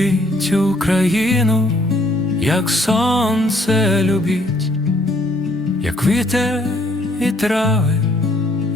Любіть Україну, як сонце любіть, як вітер і трави,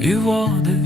і води.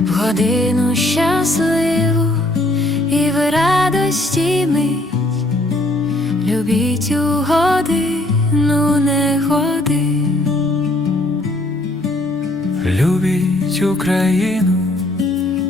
в годину щасливу і в радості мить, любіть у годину негоди, Любіть Україну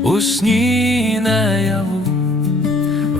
у сні наяву,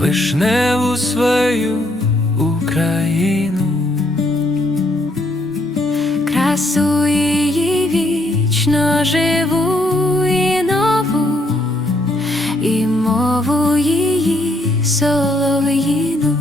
вишневу свою Україну. красу її вічно живу і нову, і мову її солов'їну.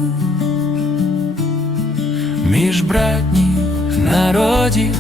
між братніх народів,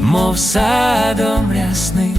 мов садом рясним,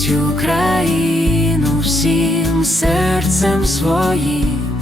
Любіть Україну всім серцем своїм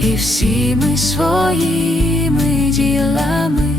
і всіми своїми ділами.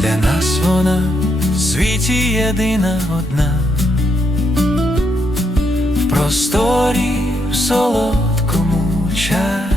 Для нас вона в світі єдина одна, в просторі, в солодкому чарі.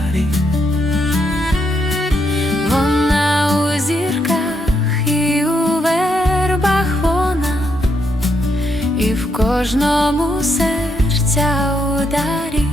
І в кожному серця ударі.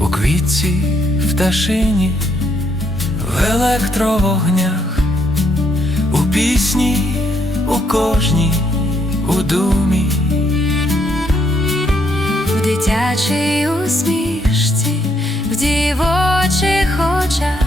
У квітці, в пташині, в електровогнях, у пісні, у кожній, у думі, В дитячій усмішці, в дівочих очах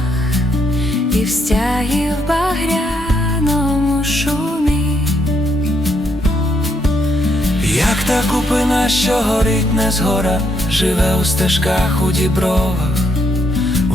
і в стягі в багряному шумі. Як та купина, що горить не згора, живе у стежках, у дібровах,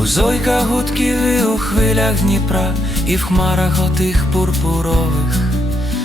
у зойках гудків і у хвилях Дніпра, і в хмарах отих пурпурових.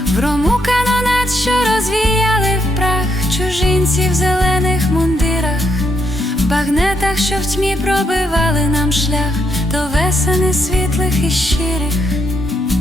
В рому канонат, що розвіяли в прах чужинці в зелених мундирах, в багнетах, що в тьмі пробивали нам шлях до весени світлих і щирих.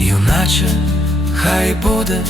Юначе, хай буде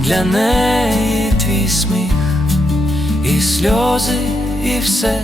для неї твій сміх, і сльози, і все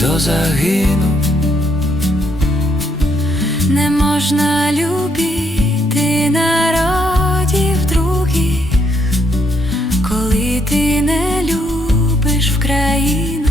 до загину. Не можна любити народів других, коли ти не любиш в країну.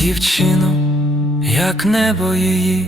Дівчину, як небо її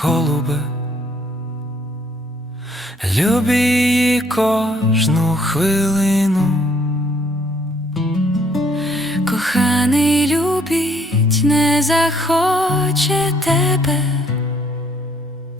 голубе, люби її кожну хвилину. Коханий любить не захоче тебе,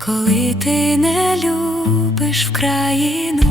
коли ти не любиш в країну.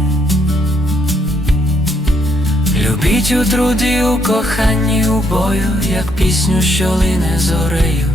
Любіть у труді, у коханні, у бою, як пісню, що лине зорею.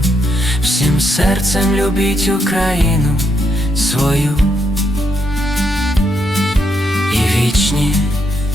Всім серцем любіть Україну свою. Вічні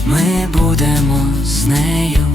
ми будемо з нею.